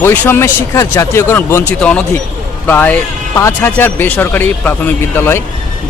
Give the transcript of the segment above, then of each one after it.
বৈষম্যের শিক্ষার জাতীয়করণ বঞ্চিত অনধিক প্রায় পাঁচ হাজার বেসরকারি প্রাথমিক বিদ্যালয়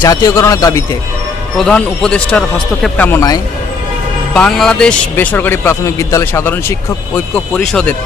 জাতীয়করণের দাবিতে প্রধান উপদেষ্টার হস্তক্ষেপ কামনায় বাংলাদেশ বেসরকারি প্রাথমিক বিদ্যালয় সাধারণ শিক্ষক ঐক্য পরিষদের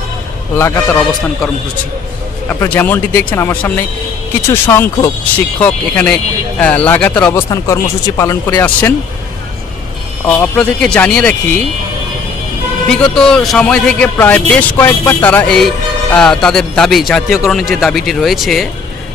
লাগাতার অবস্থান কর্মসূচি আপনারা যেমনটি দেখছেন আমার সামনে কিছু সংখ্যক শিক্ষক এখানে লাগাতার অবস্থান কর্মসূচি পালন করে আসছেন। আপনাদেরকে জানিয়ে রাখি বিগত সময় থেকে প্রায় বেশ কয়েকবার তারা এই তাদের দাবি, জাতীয়করণের যে দাবিটি রয়েছে,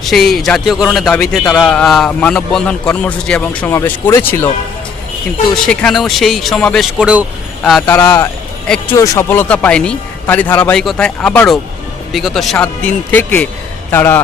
সেই জাতীয়করণের দাবিতে তারা মানববন্ধন কর্মসূচি এবং সমাবেশ করেছিল। কিন্তু সেখানেও সেই সমাবেশ করেও তারা একটুও সফলতা পায়নি। তারই ধারাবাহিকতায় আবারও বিগত সাত দিন থেকে তারা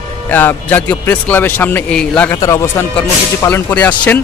জাতীয় প্রেস ক্লাবের সামনে এই লাগাতার অবস্থান কর্মসূচি পালন করে আসছেন।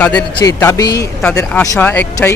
তাদের যে দাবি, তাদের আশা একটাই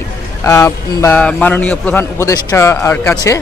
মাননীয় প্রধান উপদেষ্টার কাছে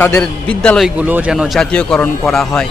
তাদের বিদ্যালয়গুলো যেন জাতীয়করণ করা হয়।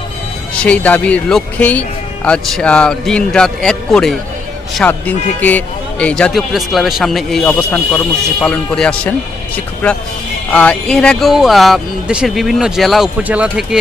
সেই দাবির লক্ষ্যেই আজ দিন রাত এক করে সাত দিন থেকে এই জাতীয় প্রেস ক্লাবের সামনে এই অবস্থান কর্মসূচি পালন করে আসছেন শিক্ষকরা। এর আগেও দেশের বিভিন্ন জেলা, উপজেলা থেকে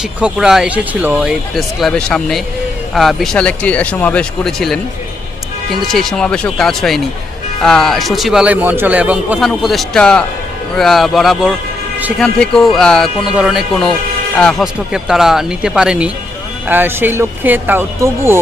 শিক্ষকরা এসেছিল এই প্রেস ক্লাবের সামনে। বিশাল একটি সমাবেশ করেছিলেন, কিন্তু সেই সমাবেশেও কাজ হয়নি। সচিবালয় মঞ্চলে এবং প্রধান উপদেষ্টা বরাবর সেখান থেকেও কোনো ধরনের কোনো হস্তক্ষেপ তারা নিতে পারেনি। সেই লক্ষ্যে তাও তবুও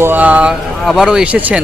আবারও এসেছেন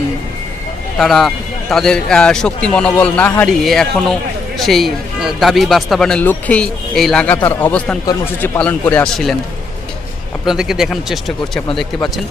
তারা, তাদের শক্তি মনোবল না হারিয়ে এখনও সেই দাবি বাস্তবায়নের লক্ষ্যেই এই লাগাতার অবস্থান কর্মসূচি পালন করে আসছিলেন। আপনাদেরকে দেখানোর চেষ্টা করছি, আপনারা দেখতে পাচ্ছেন।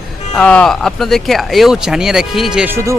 আপনাদেরকে এও জানিয়ে রাখি যে শুধু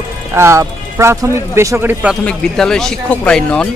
প্রাথমিক, বেসরকারি প্রাথমিক বিদ্যালয়ের শিক্ষকরাই নন।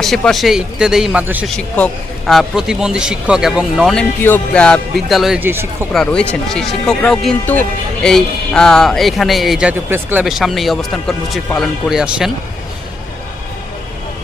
আশেপাশে ইত্যাদি মাদ্রাসা শিক্ষক প্রতিবন্ধী শিক্ষক এবং নন এমপিও বিদ্যালয়ের যে শিক্ষকরা রয়েছেন, সেই শিক্ষকরাও কিন্তু এই এখানে এই জাতীয় প্রেস ক্লাবের সামনে এই অবস্থান কর্মসূচি পালন করে আসছেন।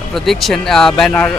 আপনারা দেখছেন ব্যানার।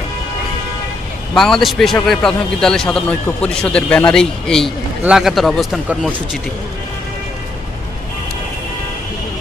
বাংলাদেশ বেসরকারি প্রাথমিক বিদ্যালয় সাধারণ ঐক্য পরিষদের ব্যানারেই এই লাগাতার অবস্থান কর্মসূচিটি।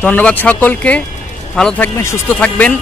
ধন্যবাদ সকলকে। ভালো থাকবেন সুস্থ থাকবেন।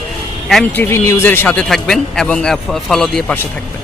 এম টিভি নিউজের সাথে থাকবেন এবং ফলো দিয়ে পাশে থাকবেন।